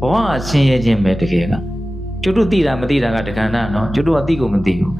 ဘဝကဆင်းရဲခြင်းပဲတကယ်ကကျွတ်တို့သိတာမသိတာကတက္ကနာနော်ကျွတ်တို့အသိကိုမသိဘူး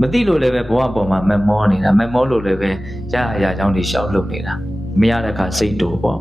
မသိလို့လည်းပဲဘဝပေါ်မှာမမောနေတာမမောလို့လည်းပဲရအရာကြောင့်တွေရှောက်လုပ်နေတာမရတဲ့အခါစိတ်တူပေါ့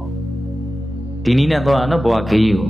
ဒီနည်းနဲ့တော့နော်ဘဝခရီးကို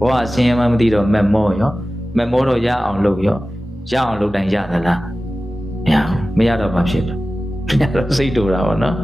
ဘဝဆင်းရဲမှမသိတော့မမောရောမမောတော့ရအောင်လုပ်ရောရအောင်လုပ်တိုင်းရသလားမရဘူးမရတော့ဘာဖြစ်လဲမရတော့စိတ်တူတာပေါ့နော်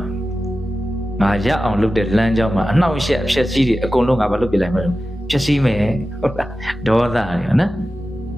ငါရအောင်လုပ်တဲ့လမ်းကြောင်းမှာအနှောက်အယှက်အဖြစ်စည်းတွေအကုန်လုံးငါဘာလုပ်ပြလိုက်မလဲ ဖြစ်စည်းမယ်ဟုတ်လားဒေါသတွေနော်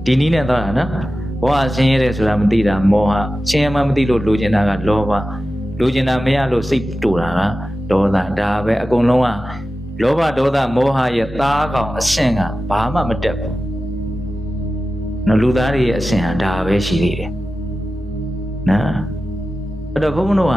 ဒီနည်းနဲ့တော့တာနော်ဘဝဆင်းရဲတယ်ဆိုတာမသိတာမောဟဆင်းရဲမှမသိလို့လိုချင်တာကလောဘလိုချင်တာမရလို့စိတ်တူတာကဒေါသဒါပဲအကုန်လုံးကလောဘဒေါသမောဟရဲ့သားကောင်အဆင့်ကဘာမှမတက်ဘူးနော်လူသားတွေရဲ့အဆင့်ဟာဒါပဲရှိသေးတယ်နော်အဲ့တော့ဘုန်းဘုန်းတို့က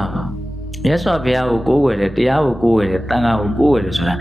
မြတ်စွာဘုရားကိုကိုးကွယ်တယ်တရားကိုကိုးကွယ်တယ်တန်ခါကိုကိုးကွယ်တယ်ဆိုတာ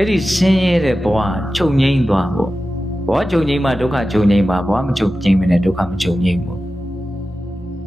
အဲ့ဒီဆင်းရဲတဲ့ဘဝချုပ်ငိမ့်သွားဖို့ဘဝချုပ်ငိမ့်မှဒုက္ခချုပ်ငိမ့်ပါဘဝမချုပ်ငိမ့်မနဲ့ဒုက္ခမချုပ်ငိမ့်ဘူး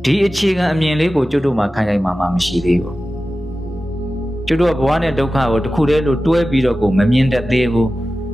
ဒီအခြေခံအမြင်လေးကိုကျွတ်တို့မှခိုင်ခိုင်မာမာမရှိသေးဘူးကျွတ်တို့ကဘဝနဲ့ဒုက္ခကိုတစ်ခုတည်းလို့တွဲပြီးတော့ကိုမမြင်တတ်သေးဘူး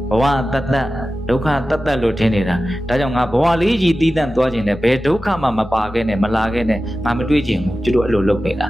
ဘဝတတ်တတ်ဒုက္ခတတ်တတ်လို့ထင်နေတာဒါကြောင့်ငါဘဝလေးကြီးတီးတန့်သွားခြင်းနဲ့ဘယ်ဒုက္ခမှမပါခဲ့နဲ့မလာခဲ့နဲ့ငါမတွေ့ခြင်းဘူးကျွတ်တို့အဲ့လိုလုပ်နေတာ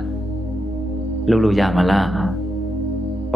လုပ်လို့ရမလားဘ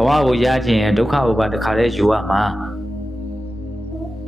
ဝကိုရခြင်းရင်ဒုက္ခဥပါတခါတည်းယူရမှာ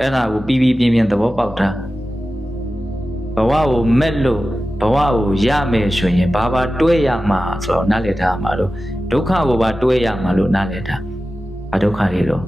အဲ့ဒါကိုပြီးပြီးပြင်းပြင်းသဘောပေါက်တာဘဝကိုမက်လို့ဘဝကိုရမယ်ဆိုရင်ဘာဘာတွဲရမှာဆိုတော့နားလည်ထားမှာလို့ဒုက္ခကိုပါတွဲရမှာလို့နားလည်ထားဘာဒုက္ခတွေတော့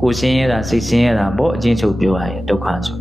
ကိုရှင်းရတာစိတ်ရှင်းရတာပေါ့အချင်းချုပ်ပြောရရင်ဒုက္ခဆို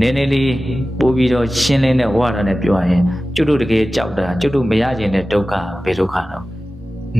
နည်းနည်းလေးပို့ပြီးတော့ရှင်းလင်းတဲ့ဝါဒနဲ့ပြောရရင်ကျွတ်တို့တကယ်ကြောက်တာကျွတ်တို့မရခြင်းတဲ့ဒုက္ခဘယ်ဒုက္ခတော့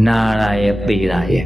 နာတာရဲ့သေတာရဲ့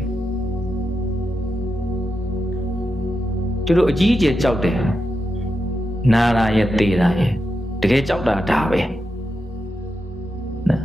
ကျွတ်တို့အကြီးအကျယ်ကြောက်တယ်နာတာရဲ့သေတာရဲ့တကယ်ကြောက်တာဒါပဲနော်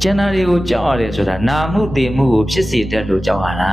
ကျန်တာတွေကိုကြောက်ရတယ်ဆိုတာနာမှုသေမှုကိုဖြစ်စေတတ်လို့ကြောက်ရတာ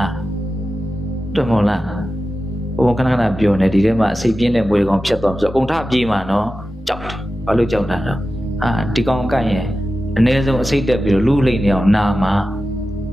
တွေ့မလားဘုံခဏခဏပြောနေဒီထဲမှာအစိတ်ပြင်းတဲ့မွေကောင်ဖြတ်သွားဆိုအကုန်ထပြေးမှာနော်ကြောက်တယ်ဘာလို့ကြောက်တာတော့အာဒီကောင်ကန့်ရင်အ ਨੇ ဆုံးအစိတ်တက်ပြီးတော့လူလိမ့်နေအောင်နာမှာ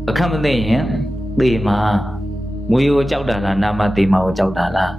အခက်မသိရင်သေမှာမွေကိုကြောက်တာလားနာမသေမှာကိုကြောက်တာလား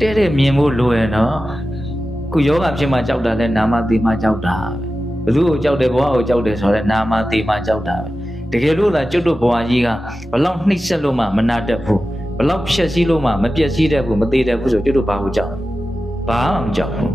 တဲ့တဲ့မြင်ဖို့လိုရနော်ခုယောဂဖြစ်မှကြောက်တာလဲနာမသေမှာကြောက်တာပဲဘယ်သူကိုကြောက်တယ်ဘဝကိုကြောက်တယ်ဆိုတော့နာမသေမှာကြောက်တာပဲတကယ်လို့လားကျွတ်တို့ဘဝကြီးကဘလောက်နှိမ့်ဆက်လို့မှမနာတတ်ဘူးဘလောက်ဖြက်စီးလို့မှမပြက်စီးတတ်ဘူးမသေးတတ်ဘူးဆိုကျွတ်တို့ဘာကိုကြောက်ဘာမှမကြောက်ဘူး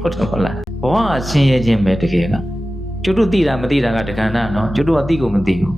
ဟုတ်တယ်မလားဘဝကဆင်းရဲခြင်းပဲတကယ်က ကျွတ်တို့သိတာမသိတာကတက္ကနာနော်ကျွတ်တို့အသိကိုမသိဘူး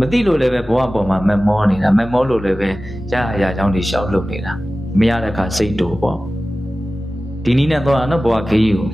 မသိလို့လည်းပဲဘဝပေါ်မှာမမောနေတာမမောလို့လည်းပဲရအရာကြောင့်တွေရှောက်လုပ်နေတာမရတဲ့အခါစိတ်တူပေါ့ဒီနည်းနဲ့တော့နော်ဘဝခရီးကို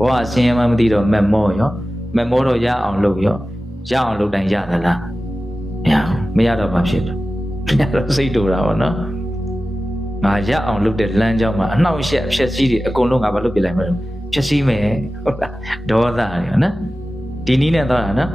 ဘဝအဆင်းရဲမှမသိတော့မမောရောမမောတော့ရအောင်လုပ်ရောရအောင်လုပ်တိုင်းရသလားမရဘူးမရတော့ဘာဖြစ်လဲမရတော့စိတ်တူတာပေါ့နော်ငါရအောင်လုပ်တဲ့လမ်းကြောင်းမှာအနှောက်အယှက်အဖြစ်စည်းတွေအကုန်လုံးငါဘာလုပ်ပြလိုက်မလဲဖြစ်စည်းမယ်ဟုတ်လားဒေါသတွေနော် ဒီနည်းနဲ့တော့နော်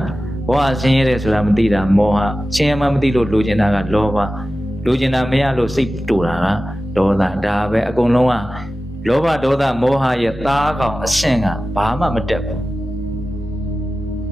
ဘဝဆင်းရဲတယ်ဆိုတာမသိတာမောဟဆင်းရဲမှမသိလို့လိုချင်တာကလောဘလိုချင်တာမရလို့စိတ်တူတာကဒေါသဒါပဲအကုန်လုံးကလောဘဒေါသမောဟရဲ့သားကောင်အဆင့်ကဘာမှမတက်ဘူး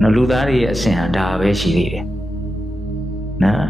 နော်လူသားတွေရဲ့အဆင့်ဟာဒါပဲရှိသေးတယ်နော်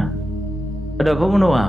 အဲ့တော့ဘုန်းဘုန်းတို့က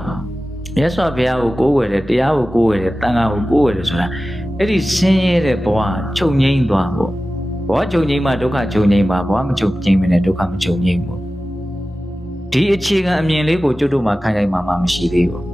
မြတ်စွာဘုရားကိုကိုးကွယ်တယ်တရားကိုကိုးကွယ်တယ်တန်ခါကိုကိုးကွယ်တယ်ဆိုတာအဲ့ဒီဆင်းရဲတဲ့ဘဝချုပ်ငိမ့်သွားဖို့ ဘဝချုပ်ငိမ့်မှဒုက္ခချုပ်ငိမ့်ပါဘဝမချုပ်ငိမ့်မနဲ့ဒုက္ခမချုပ်ငိမ့်ဘူးဒီအခြေခံအမြင်လေးကိုကျွတ်တို့မှခိုင်ခိုင်မာမာမရှိသေးဘူး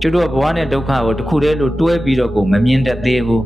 ကျွတ်တို့ကဘဝနဲ့ဒုက္ခကိုတစ်ခုတည်းလို့တွဲပြီးတော့ကိုမမြင်တတ်သေးဘူး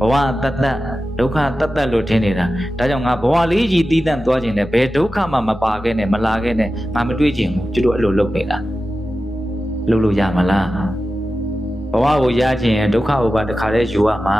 ဘဝတတ်တတ်ဒုက္ခတတ်တတ်လို့ထင်နေတာဒါကြောင့်ငါဘဝလေးကြီးတီးတန့်သွားခြင်းနဲ့ဘယ်ဒုက္ခမှမပါခဲ့နဲ့မလာခဲ့နဲ့ငါမတွေ့ခြင်းဘူးကျွတ်တို့အဲ့လိုလုပ်နေတာလုပ်လို့ရမလားဘဝကိုရခြင်းရင်ဒုက္ခဥပါတခါတည်းယူရမှာ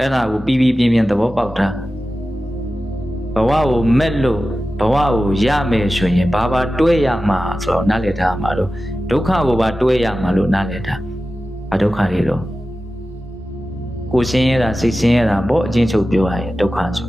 အဲ့ဒါကိုပြီးပြီးပြင်းပြင်းသဘောပေါက်တာဘဝကိုမက်လို့ဘဝကိုရမယ်ဆိုရင်ဘာဘာတွဲရမှာဆိုတော့နားလည်ထားမှာလို့ဒုက္ခကိုပါတွဲရမှာလို့နားလည်ထားဘာဒုက္ခတွေတော့ကိုရှင်းရတာစိတ်ရှင်းရတာပေါ့အချင်းချုပ်ပြောရရင်ဒုက္ခဆို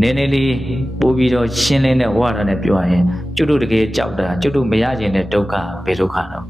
နည်းနည်းလေးပို့ပြီးတော့ရှင်းလင်းတဲ့ဝါဒနဲ့ပြောရရင်ကျွတ်တို့တကယ်ကြောက်တာကျွတ်တို့မရခြင်းတဲ့ဒုက္ခဘယ်ဒုက္ခတော့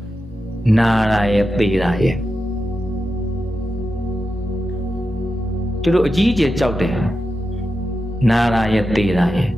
နာတာရဲ့သေတာရဲ့ ကျွတ်တို့အကြီးအကျယ်ကြောက်တယ်နာတာရဲ့သေတာရဲ့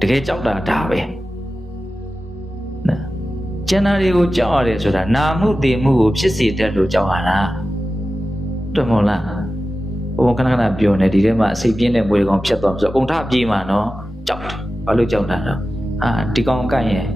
တကယ်ကြောက်တာဒါပဲနော်ကျန်တာတွေကိုကြောက်ရတယ်ဆိုတာနာမှုတည်မှုကိုဖြစ်စေတတ်လို့ကြောက်ရတာတွေ့မလားဘုံခဏခဏပြောနေဒီထဲမှာအစိတ်ပြင်းတဲ့မွေးကောင်ဖြတ်သွားပြီဆိုအကုန်ထပြေးမှာနော်ကြောက်တယ်ဘာလို့ကြောက်တာတော့အာဒီကောင်ကန့်ရင်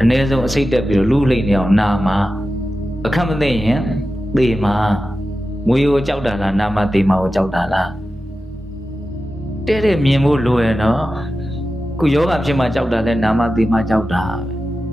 အ ਨੇ ဆုံးအစိတ်တက်ပြီးတော့လူလိမ့်နေအောင်နာမှာအခက်မသိရင်သေမှာမွေးကိုကြောက်တာလားနာမှာသေမှာကိုကြောက်တာလား တဲ့တဲ့မြင်ဖို့လိုရနော်ခုယောဂဖြစ်မှကြောက်တာလဲနာမသေမှကြောက်တာ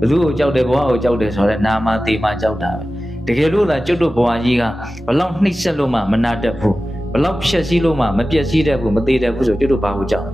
ပဲဘယ်သူ့ကိုကြောက်တယ်ဘဝကိုကြောက်တယ်ဆိုတော့နာမသေမှကြောက်တာပဲတကယ်လို့လားကျွတ်တို့ဘဝကြီးကဘလောက်နှိမ့်ဆက်လို့မှမနာတတ်ဘူးဘလောက်ဖြက်စီးလို့မှမပြက်စီးတတ်ဘူးမသေးတတ်ဘူးဆိုကျွတ်တို့ဘာကိုကြောက်လဲ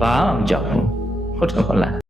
ဘာမှမကြောက်ဘူးဟုတ်တယ်မဟုတ်လား